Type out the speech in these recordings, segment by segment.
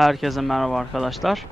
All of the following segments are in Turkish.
Herkese merhaba arkadaşlar.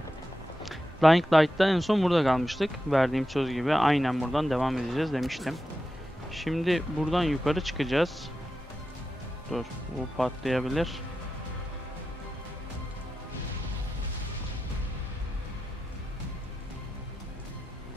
Dying Light'ta en son burada kalmıştık. Verdiğim söz gibi aynen buradan devam edeceğiz demiştim. Şimdi buradan yukarı çıkacağız. Dur bu patlayabilir.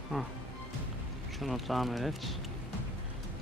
Hah. Şunu tamir et.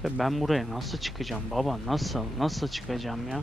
Ben buraya nasıl çıkacağım baba nasıl nasıl çıkacağım ya?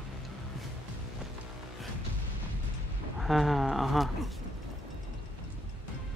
Ha aha.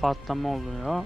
Patlama oluyor.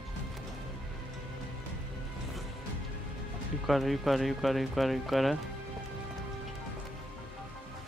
Yukarı yukarı yukarı yukarı yukarı.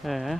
Ee.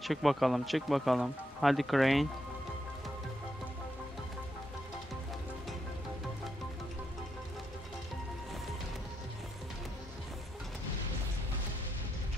Çık bakalım, çık bakalım. Hadi Crane.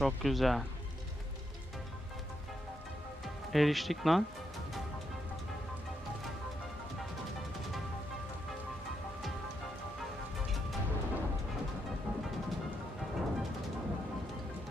Çok güzel. Eriştik lan.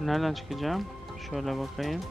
Nereden çıkacağım? Şöyle bakayım.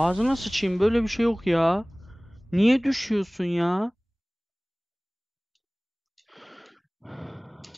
Ağzına sıçayım böyle bir şey yok ya. Niye düşüyorsun ya?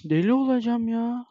Deli olacağım ya.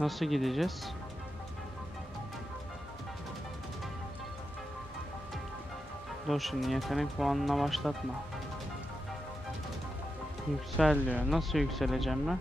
Nasıl gideceğiz? Dur şimdi yetenek puanına başlatma. Yüksel diyor. Nasıl yükseleceğim ben?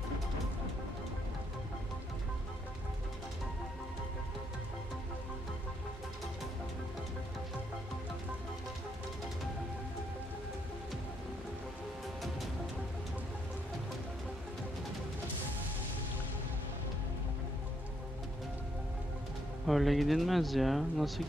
Gidilmez ya. Nasıl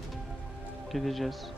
gideceğiz?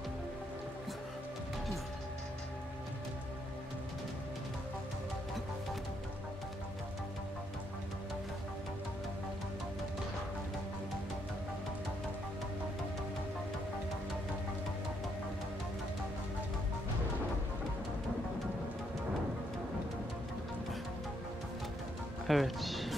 Evet.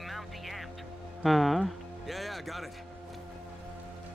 Mount the amp. Ha.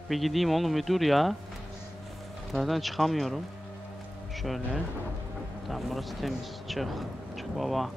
Bir gideyim oğlum bir dur ya. Zaten çıkamıyorum. Şöyle. Tamam burası temiz. Çık. Çık baba.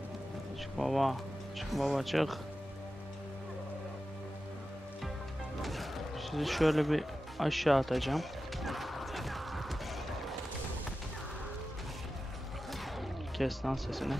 Çık baba. Çık baba çık. Sizi şöyle bir aşağı atacağım. Kes lan sesini.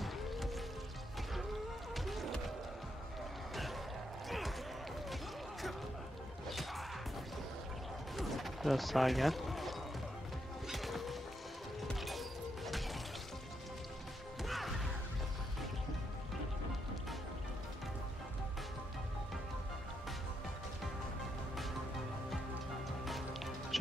Biraz sağa gel.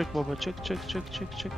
Çık baba çık çık çık çık çık.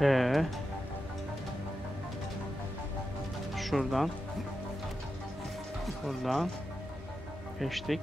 Ee. Şuradan. Buradan. Geçtik.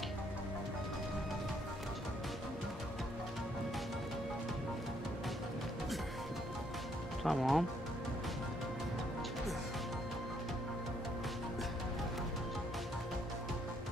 Tamam.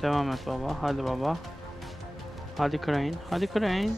Devam et baba. Hadi baba. Hadi Crane. Hadi Crane.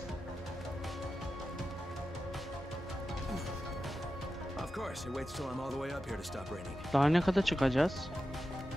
Of course, it waits till I'm all the way up here to stop raining. Daha ne kadar çıkacağız?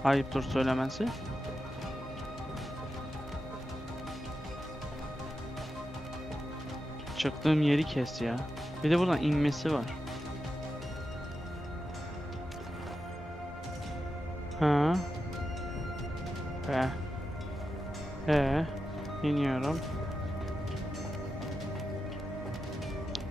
Ayıptır söylemesi. Çıktığım yeri kes ya. Bir de buradan inmesi var.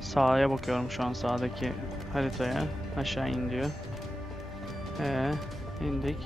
Sağa bakıyorum şu an sağdaki haritaya. Aşağı in diyor. Ee, indik.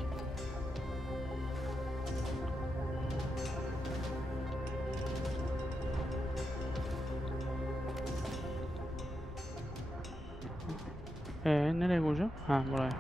Ee, nereye koyacağım? Ha, buraya.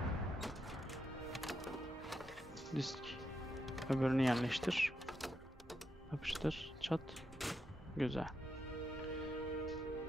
Disk. Öbürünü yerleştir. Yapıştır. Çat. Güzel.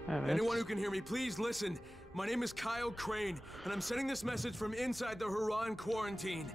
Evet. Anyone who can hear me, please listen. My name is Kyle Crane, and I'm sending this message from inside the Huron quarantine.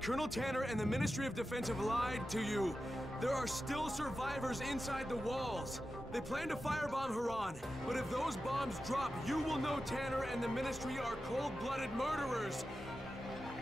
Colonel Tanner and the Ministry of Defense have lied to you. There are still survivors inside the walls. They plan to firebomb Huron, but if those bombs drop, you will know Tanner and the Ministry are cold-blooded murderers.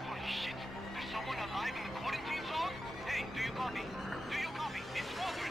Holy shit! There's someone alive in the quarantine zone? Hey, do you copy? Do you copy? It's Walter!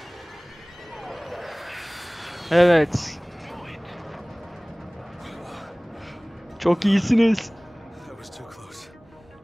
Evet. Çok iyisiniz.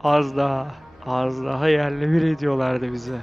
Az daha. Az daha yerle bir ediyorlardı bizi.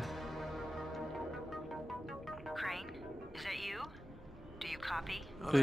Do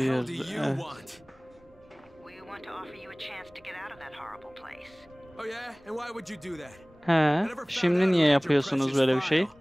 that? He, şimdi niye yapıyorsunuz böyle bir şey? file.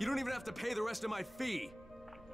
You don't even have to pay the rest of my fee.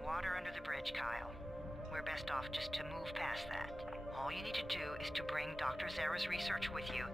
Water under the bridge, Kyle. We're off just to move past that. All you need to do is to bring Dr. Zara's research with you,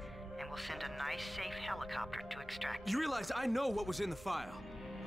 and we'll send a nice, safe helicopter to extract You realize I know what was in the file.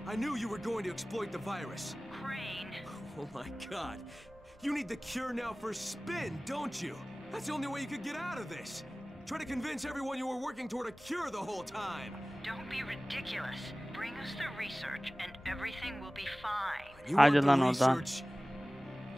I knew you were going to exploit the virus. Crane! Oh my god. You need the cure now for spin, don't you? That's the only way you could get out of this. Try to convince everyone you were working toward a cure the whole time. Don't be ridiculous. Bring us the research, and everything will be fine. You Hadi want the lan research?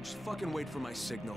Just fucking wait for my signal.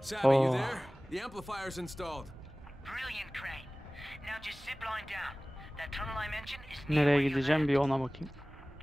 Savvy, Oh. you there? The amplifier's installed. Brilliant, Crane. Now just zip line down. That tunnel I mentioned is near Nereye gideceğim bir ona bakayım.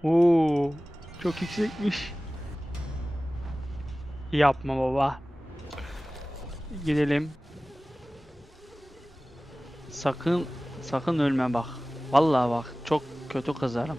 Oo, çok yüksekmiş. Yapma baba. Gidelim. Sakın sakın ölme bak. Vallahi bak çok kötü kızarım.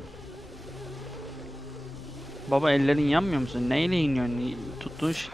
Baba ellerin yanmıyor musun? Neyle iniyorsun? Tuttuğun şey-!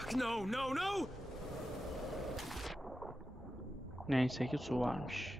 Neyse ki su varmış.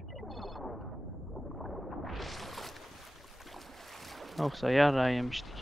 Yoksa yarrağı yemiştik.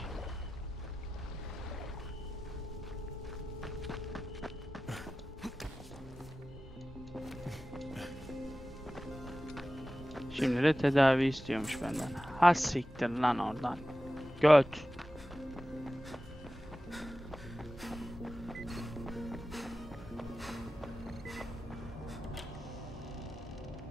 Şimdi de tedavi istiyormuş benden. Ha siktir lan oradan. Göt.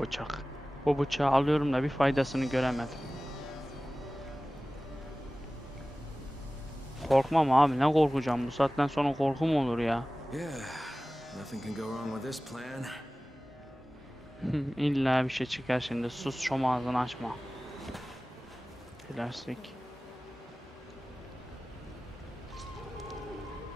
Bıçak. Bu bıçağı alıyorum da bir faydasını göremedim. Korkmam abi ne korkacağım bu saatten sonra korku mu olur ya? İlla bir şey çıkar şimdi sus şom ağzını açma. Plastik.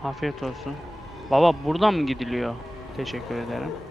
Afiyet olsun. Baba buradan mı gidiliyor? Teşekkür ederim.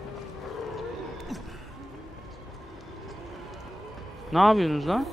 Ne yapıyorsunuz lan?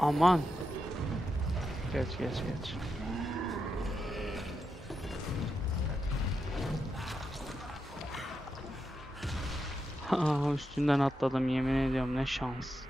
Aman. Geç geç geç. Üstünden atladım yemin ediyorum ne şans.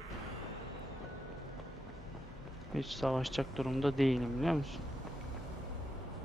Hiç savaşacak durumda değilim biliyor musun?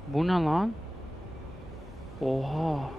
Bu ne lan? Oha.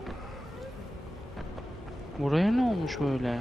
Buraya ne olmuş böyle?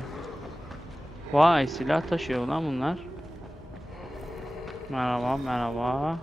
Vay silah taşıyor lan bunlar. Merhaba merhaba.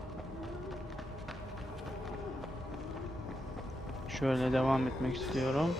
Şöyle devam etmek istiyorum.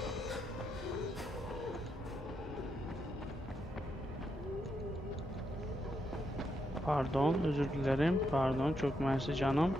Pardon özür dilerim. Pardon çok mersi canım.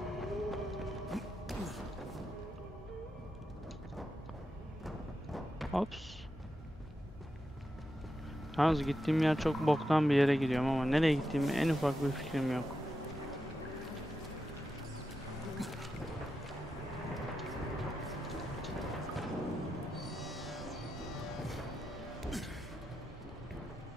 Yalnız gittiğim yer çok boktan bir yere gidiyorum ama nereye gittiğimi en ufak bir fikrim yok.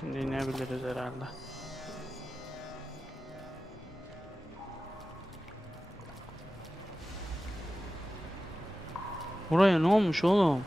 Şimdi inebiliriz herhalde. Buraya ne olmuş oğlum?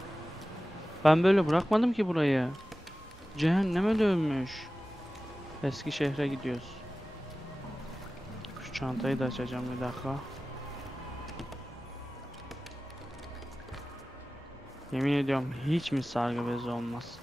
Ben böyle bırakmadım ki burayı. Cehenneme dönmüş. Eski şehre gidiyoruz. Şu çantayı da açacağım bir dakika. Yemin ediyorum hiç mi sargı bezi olmaz?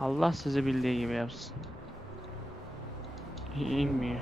Allah sizi bildiği gibi yapsın. İnmiyor.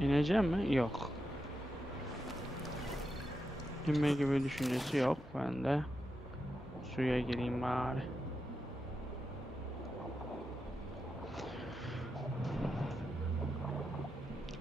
İneceğim mi? Yok. İnme gibi düşüncesi yok bende. Suya gireyim bari.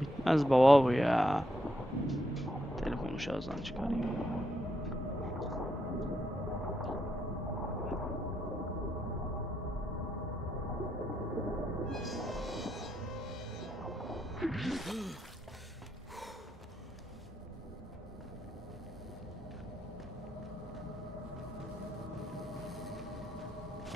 Bitmez baba bu ya. Telefonu şarjdan çıkarayım.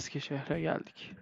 Eski şehre geldik.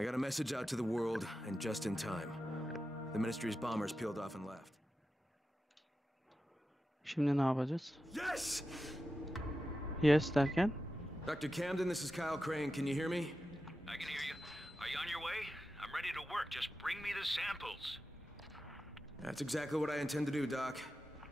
I got a message out to the world, and just in time. The Ministry's bombers peeled off and left. Şimdi ne yapacağız? Yes! Yes derken? Dr. Camden, this is Kyle Crane. Can you hear me? I can hear you. Are you on your way? I'm ready to work. Just bring me the samples. That's exactly what I intend to do, Doc.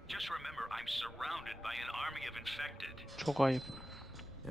Just remember, I'm surrounded by an army of infected. Çok ayıp.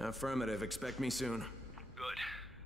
Affirmative. Expect me soon. Good.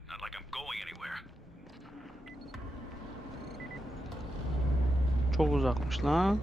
Not like I'm going anywhere. Çok uzakmış lan.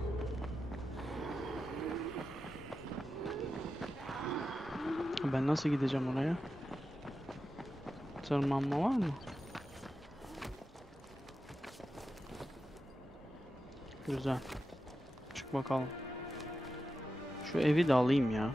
Ben nasıl gideceğim oraya? Tırmanma var mı? Güzel. Çık bakalım. Şu evi de alayım ya.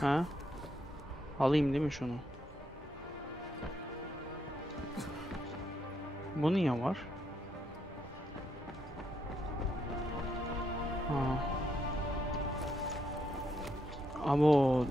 Ha? Alayım değil mi şunu? Bu niye var? Ha. Abo.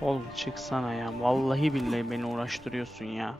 Oğlum çıksana ya. Vallahi billahi beni uğraştırıyorsun ya.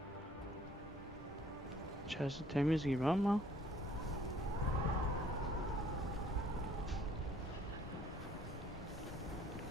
İçerisi temiz gibi ama.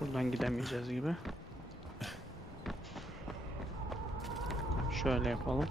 Buradan gidemeyeceğiz gibi. Şöyle yapalım.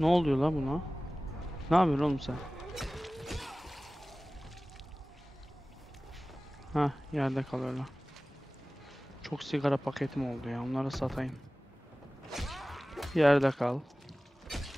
Ne oluyor la buna? Ne yapıyorsun oğlum sen? Ha yerde kalıyorlar. Çok sigara paketim oldu ya. Onları satayım. Yerde kal.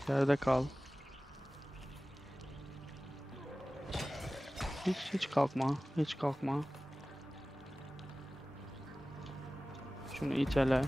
Yerde kal. Hiç hiç kalkma. Hiç kalkma. Şunu itele.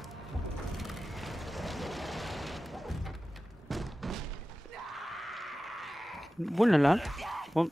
Bu ne lan?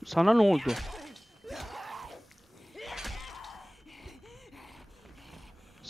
Sana ne oldu?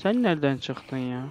Sen nereden çıktın ya?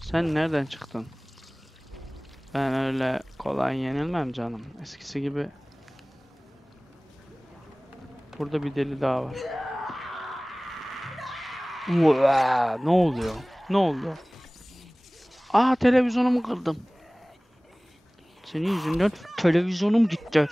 Sen nereden çıktın? Ben öyle kolay yenilmem canım. Eskisi gibi. Burada bir deli daha var. Vaa, ne oluyor? Ne oldu? Aa televizyonumu kırdım. Senin yüzünden televizyonum gitti.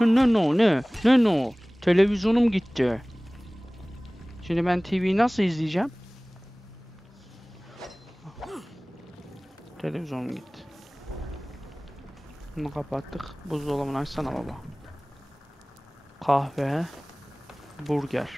Ne ne ne? Ne ne? Televizyonum gitti. Şimdi ben TV'yi nasıl izleyeceğim? Televizyonum gitti. Bunu kapattık. Buzdolabını açsana baba. Kahve. Burger.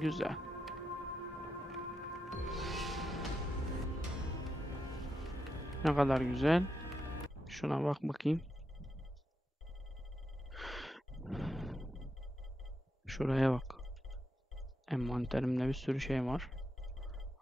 Güzel. Ne kadar güzel. Şuna bak bakayım. Şuraya bak. Envanterimde bir sürü şey var.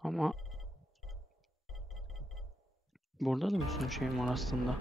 Ama burada da bir sürü şey var aslında.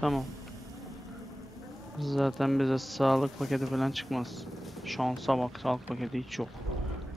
Tamam. Zaten bize sağlık paketi falan çıkmaz. Şansa bak sağlık paketi hiç yok.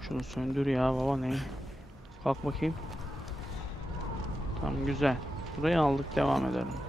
Şunu söndür ya baba ne? Kalk bakayım. Tamam güzel. Burayı aldık devam edelim.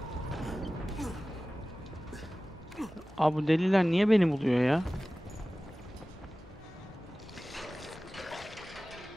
Abi bu deliler niye beni buluyor ya?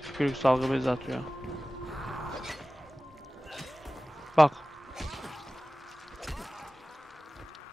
Tükürük salgı bezi atıyor. Bak.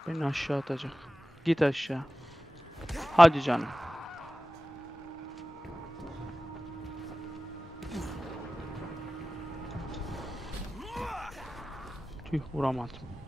Beni aşağı atacak. Git aşağı. Hadi canım. Tüh vuramadım.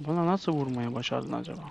Bana nasıl vurmaya başardın acaba?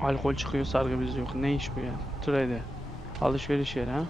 Alkol çıkıyor sargı bizi yok. Ne iş bu ya? Trade. Alışveriş yeri ha?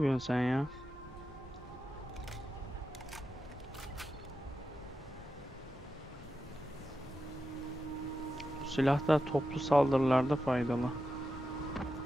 Yapıyorsun sen ya? Bu silah da toplu saldırılarda faydalı.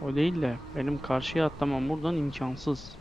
O değil de benim karşıya atlamam buradan imkansız.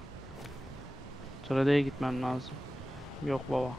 Trade'ye gitmem lazım. Yok baba.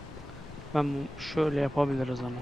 Ben şöyle yapabiliriz ama.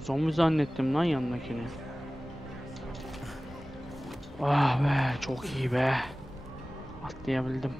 Zombi zannettim lan yanındakini. Ah be çok iyi be. Atlayabildim.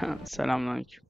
Selamünaleyküm.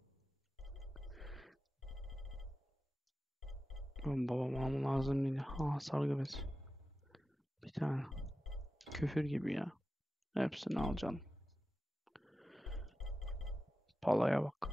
Oğlum Baba bana bu lazım değil. Ha sargı. Bir tane. Küfür gibi ya. Hepsini alacağım. Palaya bak.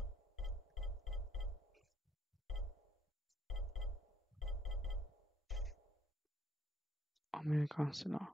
Amerikan silahı.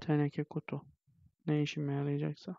Teneke kutu. Ne işime yarayacaksa.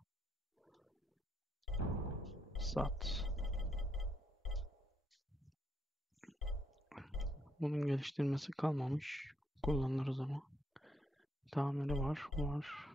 Sat. Bunun geliştirmesi kalmamış. Kullanırız ama. Tamiri var. Var.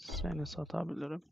Seni satabilirim.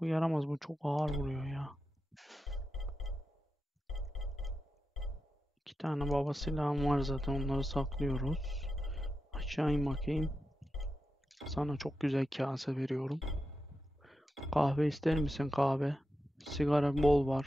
Bu yaramaz. Bu çok ağır vuruyor ya. İki tane baba silahım var zaten onları saklıyoruz. Aşağı in bakayım. Sana çok güzel kase veriyorum. Kahve ister misin kahve? Sigara bol var.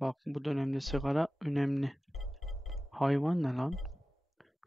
Bak bu dönemde sigara önemli. Hayvan ne lan?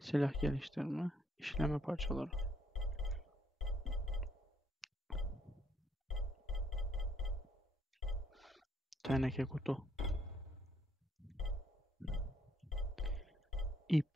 Silah geliştirme. işleme parçaları. Teneke kutu. İp.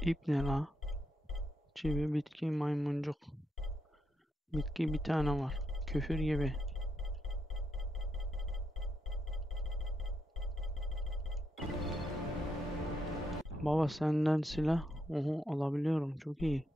İp ne la? Çivi, bitki, maymuncuk. Bitki bir tane var. Küfür gibi. Baba senden silah. Oho alabiliyorum. Çok iyi.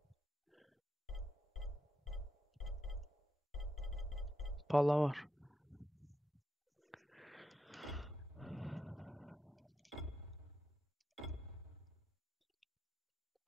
Pala var.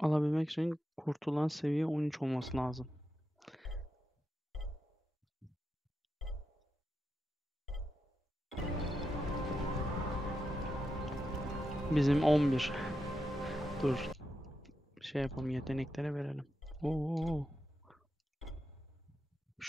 Alabilmek için kurtulan seviye 13 olması lazım. Bizim 11. Dur. Şey yapalım yeteneklere verelim. Oo.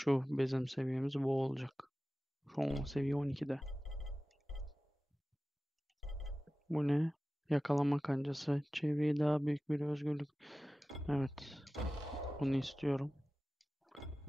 Şu bizim seviyemiz bu olacak. Şu seviye 12'de. Bu ne? Yakalama kancası. Çevreyi daha büyük bir özgürlük. Evet. Bunu istiyorum.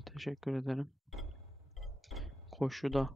Teşekkür ederim. Koşuda.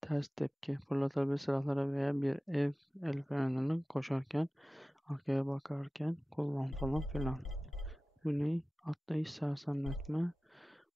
Ters tepki. Fırlatabilir silahlara veya bir ev el frenini koşarken, arkaya bakarken kullan falan filan. Bu ne? Atlayış sersemletme.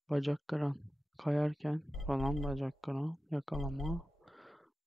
Bacak kıran. Kayarken falan bacak kıran. Yakalama.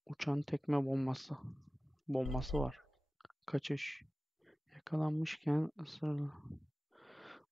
Uçan tekme bombası. Bombası var. Kaçış. Yakalanmışken ısır,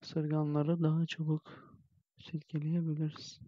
ısırganları daha çabuk silkeleyebiliriz.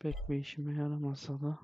Pek bir işime yaramasa da.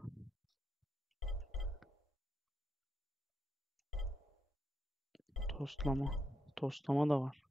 Tostlama. Tostlama da var.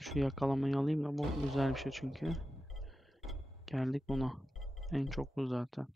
Şu yakalamayı alayım da bu güzel bir şey çünkü. Geldik buna. En çok bu zaten.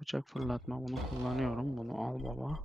Bıçak fırlatma bunu kullanıyorum. Bunu al baba.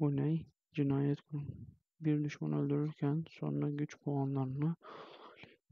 Bu ne? Cinayet bir düşmanı öldürürken sonra güç puanlarını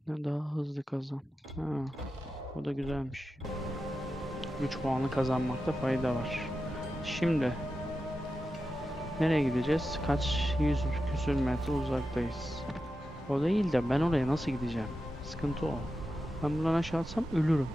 daha hızlı kazan. Ha, o da güzelmiş. Güç puanı kazanmakta fayda var. Şimdi nereye gideceğiz? Kaç yüz küsür metre uzaktayız. O değil de ben oraya nasıl gideceğim? Sıkıntı o. Ben buradan aşağı atsam ölürüm.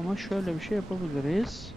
Ama şöyle bir şey yapabiliriz.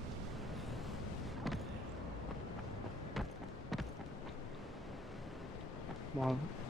Vallahi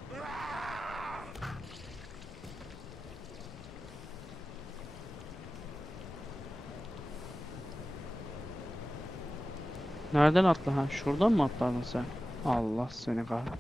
Nereden atla ha? Şuradan mı atladın sen? Allah seni kahretsin.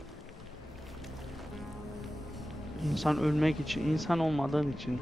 İnsan ölmek için, insan olmadığın için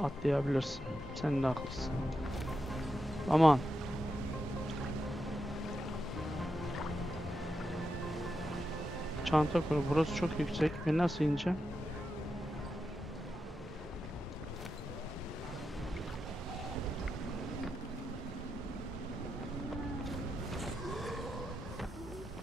atlayabilirsin. Sen de haklısın. Aman. Çanta kuru. Burası çok yüksek. Ben nasıl ineceğim?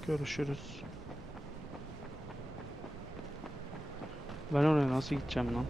Görüşürüz. Ben oraya nasıl gideceğim lan?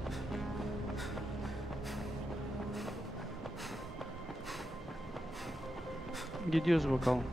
Gidiyoruz bakalım.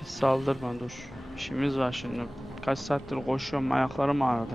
Bir saldırma dur. İşimiz var şimdi. Kaç saattir koşuyorum ayaklarım ağrıdı.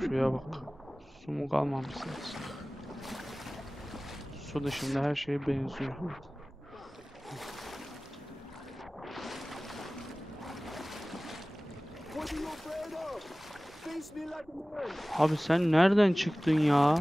Şuraya bak. Zaten. Su dışında her şeye benziyor. Abi sen nereden çıktın ya?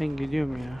Ben gidiyorum ya.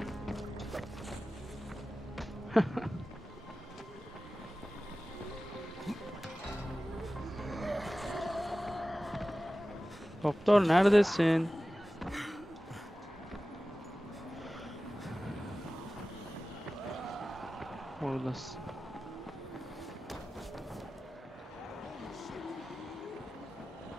Doktor neredesin?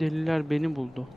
Deliler beni buldu.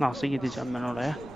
Nasıl gideceğim ben oraya?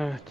Evet.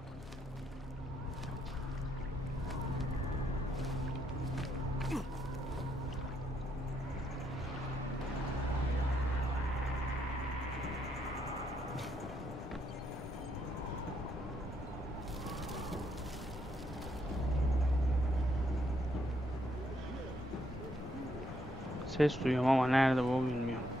Ses duyuyorum ama nerede bu bilmiyorum.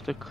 Açtık.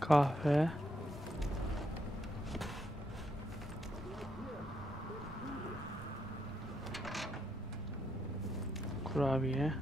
Kahve. Kurabiye.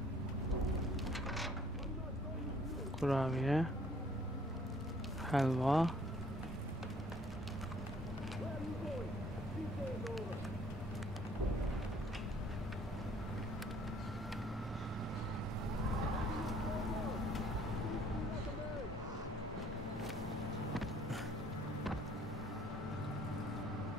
Kurabiye. Helva.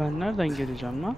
Ben nereden geleceğim lan?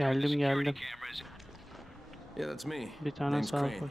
Geldim, geldim. Yeah, that's me. Bir tane sağ paket. Use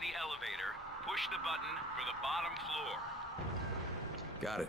the elevator. Push the button for the bottom floor. Got it.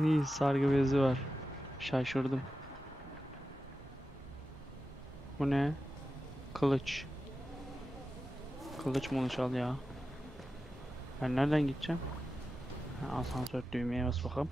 İyi sargı bezi var. Şaşırdım. Bu ne? Kılıç. Kılıç mılıç al ya. Ben nereden gideceğim? Asansör düğmeye bas bakalım.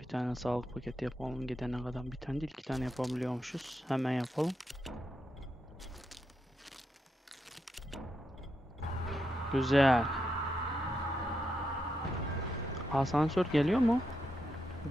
Bir tane sağlık paketi yapalım gidene kadar. Bir tane değil iki tane yapabiliyormuşuz. Hemen yapalım. Güzel. Asansör geliyor mu?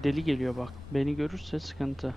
Deli geliyor bak. Beni görürse sıkıntı.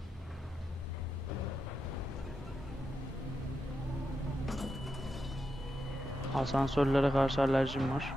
Asansörlere karşı alerjim var.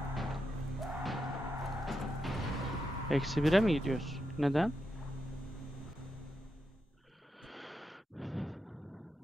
Eksi bire mi gidiyoruz? Neden?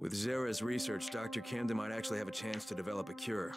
With Zara's research, Dr. Camden might actually have a chance to develop a cure.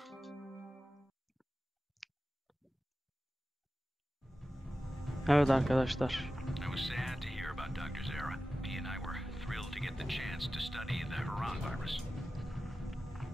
Evet arkadaşlar. I was sad to hear about Dr. Zara. He and I were thrilled to get the chance to study the Haran virus.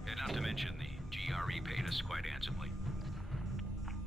And not to mention the GRE paid us quite handsomely.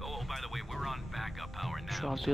Oh, by the way, we're on backup power now. Şu alt so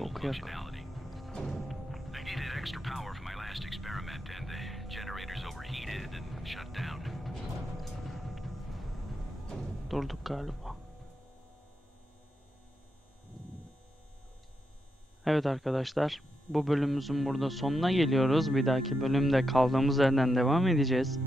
okuyak. I needed extra power for my last experiment, and the generators overheated and shut down. Durduk galiba. Evet arkadaşlar. Bu bölümümüzün burada sonuna geliyoruz. Bir dahaki bölümde kaldığımız yerden devam edeceğiz.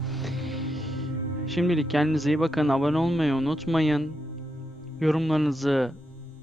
Şimdilik kendinize iyi bakın. Abone olmayı unutmayın. Yorumlarınızı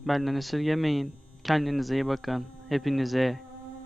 benden esirgemeyin. Kendinize iyi bakın. Hepinize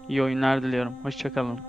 iyi oyunlar diliyorum. Hoşçakalın.